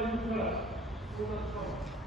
了，说到错了。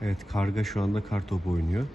Evet karga şu anda kartopu oynuyor.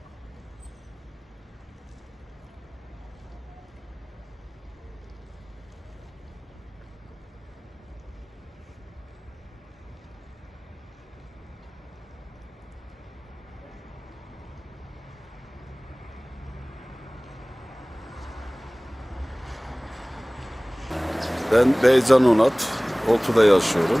Ben Beycan Onat, Oltu'da yaşıyorum.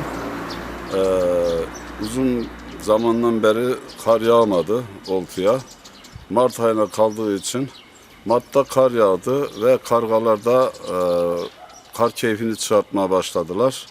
Ee, uzun zamandan beri kar yağmadı Oltu'ya. Mart ayına kaldığı için Mart'ta kar yağdı ve kargalar da e, kar keyfini çıkartmaya başladılar.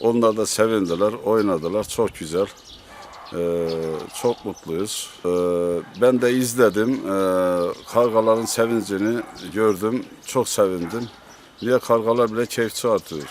Onlar da sevindiler, oynadılar. Çok güzel. Ee, çok mutluyuz. Ee, ben de izledim. Ee, kargaların sevincini gördüm. Çok sevindim. Niye kargalar bile keyif çıkartıyor.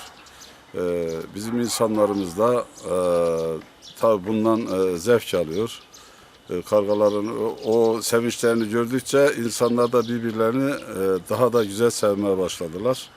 Ee, bizim insanlarımız da e, tabii bundan e, zevk alıyor. E, kargaların o, o sevinçlerini gördükçe insanlar da birbirlerini e, daha da güzel sevmeye başladılar.